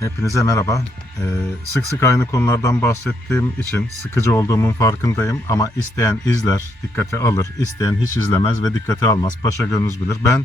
Hepinize merhaba. Ee, sık sık aynı konulardan bahsettiğim için sıkıcı olduğumun farkındayım ama isteyen izler, dikkate alır. İsteyen hiç izlemez ve dikkate almaz. Paşa gönlünüz bilir. Ben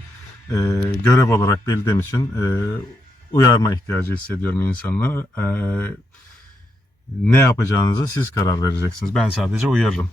e, görev olarak bildiğim için e, uyarma ihtiyacı hissediyorum insanları. E, ne yapacağınızı siz karar vereceksiniz. Ben sadece uyarırım.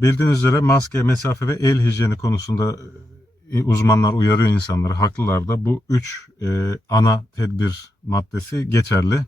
Bildiğiniz üzere maske, mesafe ve el hijyeni konusunda uzmanlar uyarıyor insanları. Haklılar da bu üç e, ana tedbir maddesi geçerli.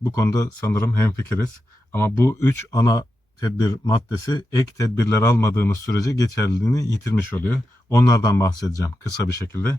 Bu konuda sanırım hemfikiriz. Ama bu üç ana tedbir maddesi ek tedbirler almadığınız sürece geçerliliğini yitirmiş oluyor. Onlardan bahsedeceğim kısa bir şekilde.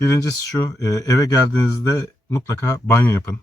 Birincisi şu, e, eve geldiğinizde mutlaka banyo yapın.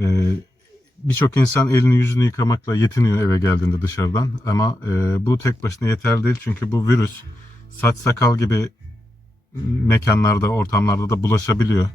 E, Birçok insan elini yüzünü yıkamakla yetiniyor eve geldiğinde dışarıdan. Ama e, bu tek başına yeterli değil çünkü bu virüs saç sakal gibi mekanlarda, ortamlarda da bulaşabiliyor,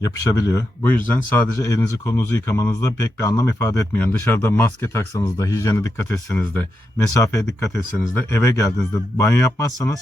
yapışabiliyor. Bu yüzden sadece elinizi kolunuzu yıkamanızda pek bir anlam ifade etmiyor. Yani dışarıda maske taksanız da, hijyene dikkat etseniz de, mesafeye dikkat etseniz de, eve geldiğinizde banyo yapmazsanız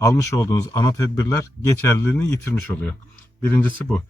almış olduğunuz ana tedbirler geçerliliğini yitirmiş oluyor. Birincisi bu.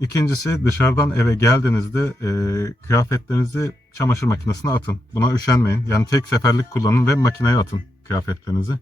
İkincisi dışarıdan eve geldiğinizde e, kıyafetlerinizi çamaşır makinesine atın. Buna üşenmeyin. Yani tek seferlik kullanın ve makineye atın kıyafetlerinizi.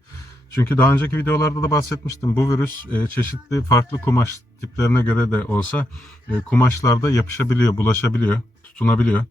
Çünkü daha önceki videolarda da bahsetmiştim. Bu virüs e, çeşitli farklı kumaş tiplerine göre de olsa e, kumaşlarda yapışabiliyor, bulaşabiliyor, tutunabiliyor.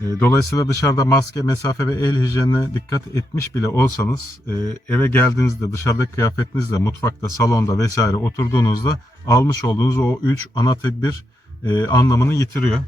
E, dolayısıyla dışarıda maske, mesafe ve el hijyenine dikkat etmiş bile olsanız e, eve geldiğinizde dışarıdaki kıyafetinizle mutfakta, salonda vesaire oturduğunuzda almış olduğunuz o üç ana tedbir e, anlamını yitiriyor.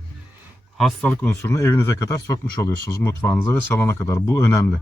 Hastalık unsurunu evinize kadar sokmuş oluyorsunuz mutfağınıza ve salona kadar. Bu önemli.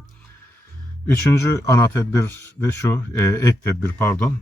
Üçüncü ana tedbir de şu, e, ek tedbir pardon.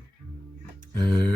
E,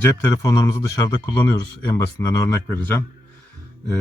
cep telefonlarımızı dışarıda kullanıyoruz. En basitinden örnek vereceğim. E,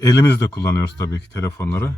elimizde kullanıyoruz tabii ki telefonları.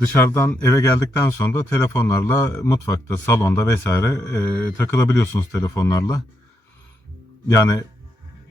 Dışarıdan eve geldikten sonra da telefonlarla mutfakta, salonda vesaire e, takılabiliyorsunuz telefonlarla. Yani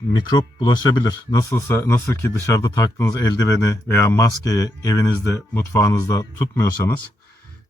mikrop bulaşabilir. Nasılsa nasıl ki dışarıda taktığınız eldiveni veya maskeyi evinizde, mutfağınızda tutmuyorsanız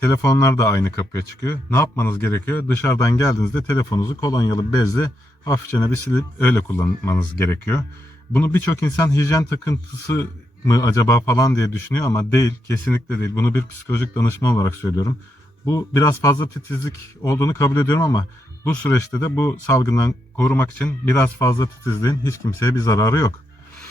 Telefonlar da aynı kapıya çıkıyor. Ne yapmanız gerekiyor? Dışarıdan geldiğinizde telefonunuzu kolonyalı bezle hafifçe bir silip öyle kullanmanız gerekiyor. Bunu birçok insan hijyen takıntısı mı acaba falan diye düşünüyor ama değil. Kesinlikle değil. Bunu bir psikolojik danışman olarak söylüyorum. Bu biraz fazla titizlik olduğunu kabul ediyorum ama bu süreçte de bu salgından korumak için biraz fazla titizliğin hiç kimseye bir zararı yok.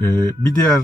Ee, bir diğer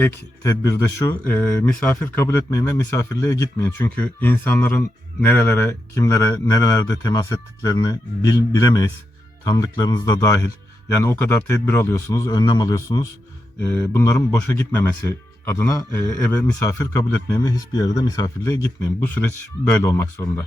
ek tedbir de şu, e, misafir kabul etmeyin ve misafirliğe gitmeyin. Çünkü insanların nerelere, kimlere, nerelerde temas ettiklerini bil, bilemeyiz. Tanıdıklarınız da dahil. Yani o kadar tedbir alıyorsunuz, önlem alıyorsunuz. E, bunların boşa gitmemesi adına e, eve misafir kabul etmeyin ve hiçbir yere de misafirliğe gitmeyin. Bu süreç böyle olmak zorunda.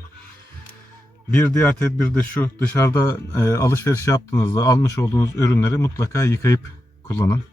Bir diğer tedbir de şu, dışarıda e, alışveriş yaptığınızda almış olduğunuz ürünleri mutlaka yıkayıp kullanın.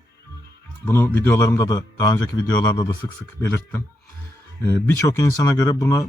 Bunu videolarımda da daha önceki videolarda da sık sık belirttim. Ee, Birçok insana göre buna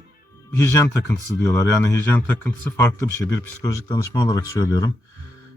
hijyen takıntısı diyorlar. Yani hijyen takıntısı farklı bir şey. Bir psikolojik danışman olarak söylüyorum.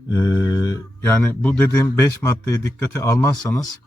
Ee, yani bu dediğim 5 maddeyi dikkate almazsanız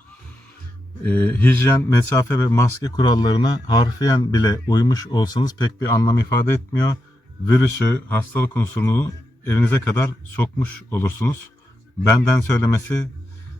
e, hijyen, mesafe ve maske kurallarına harfiyen bile uymuş olsanız pek bir anlam ifade etmiyor. Virüsü, hastalık unsurunu evinize kadar sokmuş olursunuz. Benden söylemesi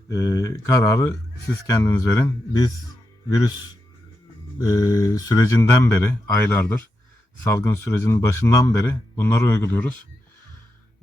e, kararı siz kendiniz verin. Biz virüs e, sürecinden beri, aylardır, salgın sürecinin başından beri bunları uyguluyoruz.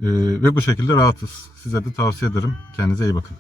E, ve bu şekilde rahatız. Size de tavsiye ederim. Kendinize iyi bakın.